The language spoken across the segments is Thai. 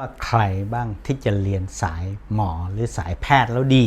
ว่าใครบ้างที่จะเรียนสายหมอหรือสายแพทย์แล้วดี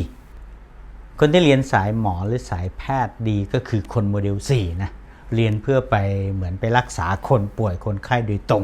คนที่เรียนสายหมอหรือสายแพทย์ดีก็คือคนโมเดล4นะเรียนเพื่อไปเหมือนไปรักษาคนป่วยคนไข้โดยตรง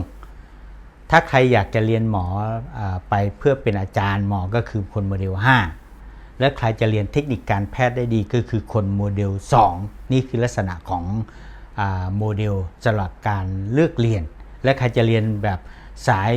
ถ้าใครอยากจะเรียนหมออไปเพื่อเป็นอาจารย์หมอก็คือคนโมเดล 5 และใครจะเรียนเทคนิคการแพทย์ได้ดีก็คือคนโมเดล 2 นี่คือลักษณะของอโมเดลสำหรับการเลือกเรียน และใครจะเรียนแบบ สาย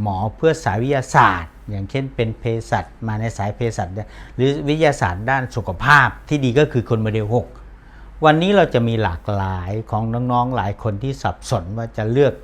หมอเพื่อสายวิทยาศาสตร์ อย่างเช่นเป็นเภสัชมาในสายเภสัชหรือวิทยาศาสตร์ด้านสุขภาพที่ดีก็คือคนโมเดล6วันนี้เราจะมีหลากหลายของน้องๆหลายคนที่สับสนว่าจะเลือก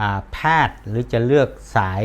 อแพทย์หรือจะเลือกสาย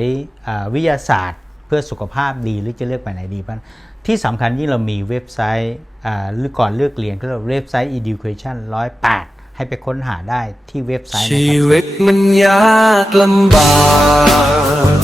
วิทยาศาสตร์ เพื่อสุขภาพดีหรือจะเลือกไปไหนดีบ้างที่สำคัญยิ่งเรามีเว็บไซต์หรือก่อนเลือกเรียนก็เว็บไซต์ education 108 ให้ไปค้นหาได้ที่เว็บไซต์นะชีครับวิตมันยากลำบาก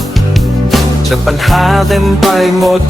จากปัญหาเต็มไปหมด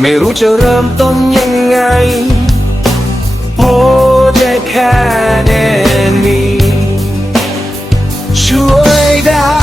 ไม่รู้จะเริ่มต้นยังไงโอ้ได้แค่เนมีช่วยได้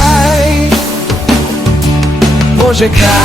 โอ้จะขา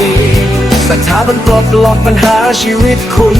ดีสถาบันปลดล็อกปัญหาชีวิตคุณ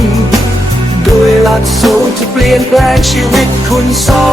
ยนแปลงชีวิตคุณสอ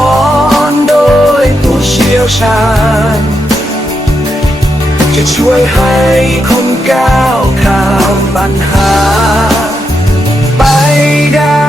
นโดยผู้เชี่ยวชาญ จะช่วยให้คุณก้าวข้ามปัญหา ไปได้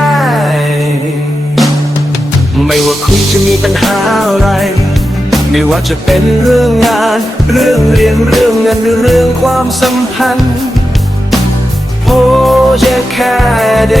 ไม่ว่าคุณจะมีปัญหาอะไร ไม่ว่าจะเป็นเรื่องงาน เรื่องเรียนเรื่องเงินหรือเรื่องความสัมพันธ์โอ้จะแค่ได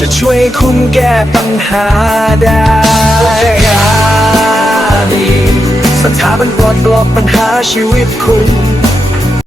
จะช่วยคุณแก้ปัญหาได้ดีสถาบันปลดล็อกปัญหาชีวิตคุณ